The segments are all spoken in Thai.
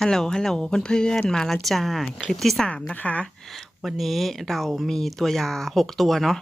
ฮัลโหล ฮัลโหล เพื่อนๆ มาแล้วจ้า คลิปที่สามนะคะ วันนี้เรามีตัวยาหกตัวเนาะ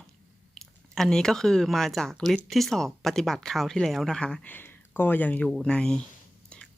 อันนี้ก็คือมาจากลิสต์ที่สอบปฏิบัติคราวที่แล้วนะคะ ก็ยังอยู่ใน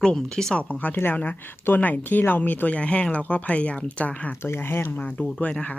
กลุ่มที่สอบของคราวที่แล้วนะ ตัวไหนที่เรามีตัวยาแห้งเราก็พยายามจะหาตัวยาแห้งมาดูด้วยนะคะ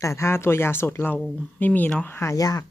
แต่ถ้าตัวยาสดเราไม่มีเนาะ หายาก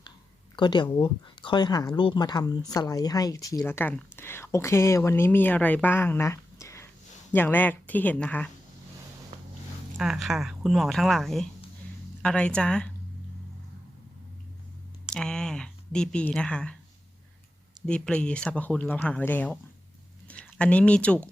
ก็เดี๋ยวค่อยหารูปมาทำสไลด์ให้อีกทีแล้วกัน โอเค วันนี้มีอะไรบ้างนะ อย่างแรกที่เห็นนะคะ อ่าค่ะ คุณหมอทั้งหลาย อะไรจ๊ะแอดีปีนะคะ ดีปรีสรรพคุณเราหาไว้แล้ว อันนี้มีจุก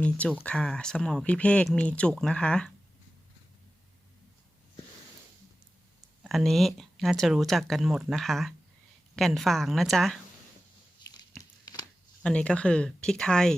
มีจุกค่ะ สมอพี่เพกมีจุกนะคะ อันนี้น่าจะรู้จักกันหมดนะคะ แก่นฝางนะจ๊ะ อันนี้ก็คือพริกไทย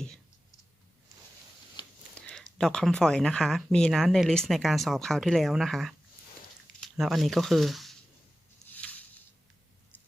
ดอกคำฝอยนะคะ มีนะในลิสต์ในการสอบคราวที่แล้วนะคะ แล้วอันนี้ก็คือ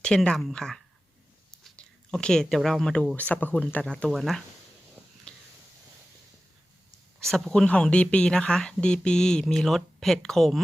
เทียนดำค่ะ โอเค เดี๋ยวเรามาดูสรรพคุณแต่ละตัวนะสรรพคุณของ DP นะคะ DP มีรสเผ็ดขม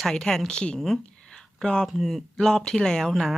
ใช้แทนขิง รอบรอบที่แล้วนะ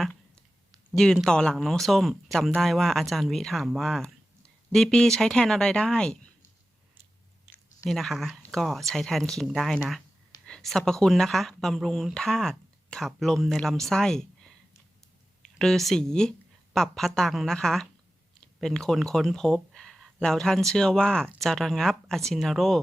ยืนต่อหลังน้องส้มจำได้ว่าอาจารย์วิถามว่า DP ใช้แทนอะไรได้ นี่นะคะ ก็ใช้แทนขิงได้นะสรรพคุณนะคะบำรุงธาตุขับลมในลำไส้ฤาษีปรับพตังนะคะ เป็นคนค้นพบ แล้วท่านเชื่อว่าจะระงับอาชินโรค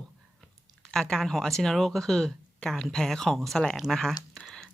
อาการของอาชินโรคก็คือ การแพ้ของแสลงนะคะ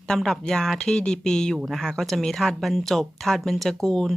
ตำรับยาที่ดีปีอยู่นะคะ ก็จะมีธาตุบรรจบธาตุเบญจกูล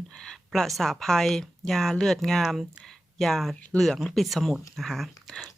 ประสาภัย ยาเลือดงาม ยาเหลืองปิดสมุดนะคะ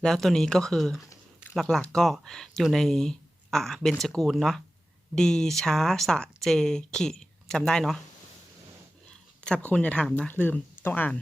แล้วตัวนี้ก็คือหลักๆก็อยู่ในอ่าเบญจกูลเนาะดีช้าสะเจขิจำได้เนาะจับคุณอย่าถามนะ ลืมต้องอ่าน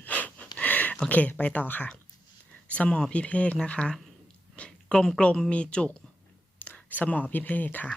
โอเค ไปต่อค่ะ สมอพิเภกนะคะ กลมๆมีจุก สมอพิเภกค่ะ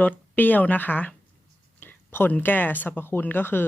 รสเปรี้ยวนะคะ ผลแก่สรรพคุณก็คือ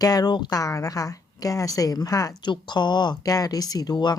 แก้โรคตานะคะ แก้เสมหะจุกคอ แก้ริสีดวง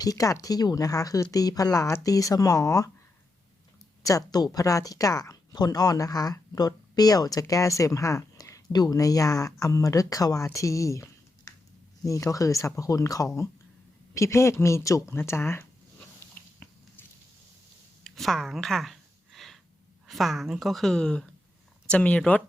พิกัดที่อยู่นะคะ คือตีพลาตีสมอจัตุพราธิกะผลอ่อนนะคะรสเปรี้ยวจะแก้เสมหะ อยู่ในยาอมฤควาที นี่ก็คือสรรพคุณของพิเภกมีจุกนะจ๊ะ ฝางค่ะ ฝางก็คือจะมีรส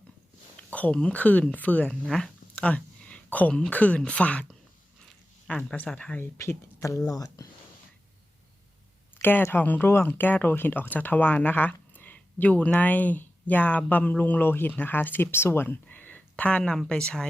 ขมขื่นเฟื่อนนะเอขมขื่นฝาด อ่านภาษาไทยผิดตลอด แก้ท้องร่วง แก้โลหิตออกจากทวารนะคะ อยู่ในยาบำรุงโลหิตนะคะสิบส่วน ถ้านำไปใช้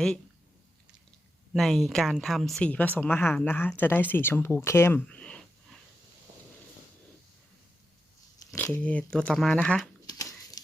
ในการทำสีผสมอาหารนะคะ จะได้สีชมพูเข้ม โอเค ตัวต่อมานะคะ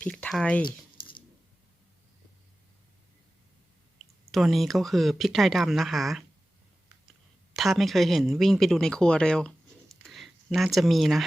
พริกไทย ตัวนี้ก็คือพริกไทยดำนะคะ ถ้าไม่เคยเห็นวิ่งไปดูในครัวเร็ว น่าจะมีนะ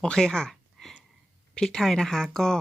โอเคค่ะ พริกไทยนะคะก็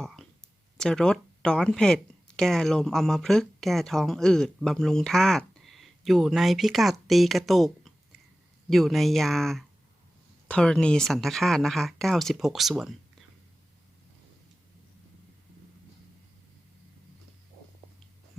จะรสร้อนเผ็ด แก้ลมเอามาพลึก แก้ท้องอืด บำรุงธาตุ อยู่ในพิกัดตีกระตุก อยู่ในยาธรณีสันทคาตนะคะ 96 ส่วน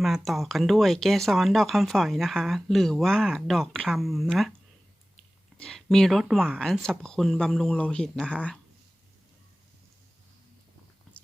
มาต่อกันด้วยเกสรดอกคำฝอยนะคะ หรือว่าดอกคลำนะ มีรสหวานสรรพคุณบำรุงโลหิตนะคะ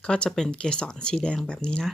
ก็จะเป็นเกสรสีแดงแบบนี้นะ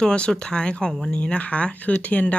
ตัวสุดท้ายของวันนี้นะคะ คือเทียนด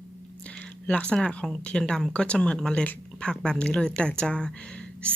ำลักษณะของเทียนดำก็จะเหมือนเมล็ดผักแบบนี้เลย แต่จะ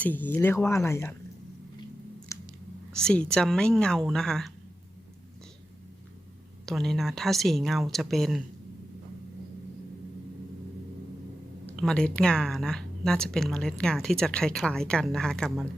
สีเรียกว่าอะไรอะสีจะไม่เงานะคะ ตัวนี้นะ ถ้าสีเงาจะเป็นเมล็ดงานะ น่าจะเป็นเมล็ดงาที่จะคล้ายๆกันนะคะกับมัน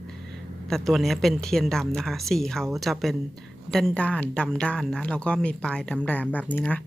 แต่ตัวนี้เป็นเทียนดำนะคะ สีเขาจะเป็นด้านด้านดำด้านนะ แล้วก็มีปลายดำแหลมแบบนี้นะ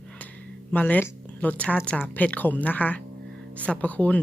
เมล็ดรสชาติจะเผ็ดขมนะคะ สรรพคุณ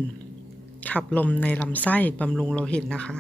ขับลมในลำไส้บำรุงโลหิตนะคะ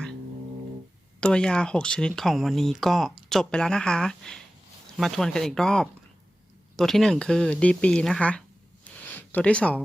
ตัวยา 6 ชนิดของวันนี้ก็จบไปแล้วนะคะ มาทวนกันอีกรอบ ตัวที่หนึ่งคือ DP นะคะ ตัวที่สอง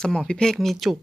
สมองพิเภกมีจุก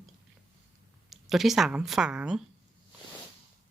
ตัวที่สามฝาง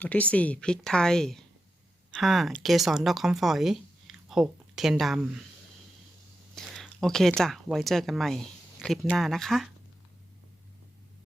ตัวที่สี่พริกไทยห้าเกสรดอกคอมฝอยหกเทียนดำ โอเคจ้ะ ไว้เจอกันใหม่คลิปหน้านะคะ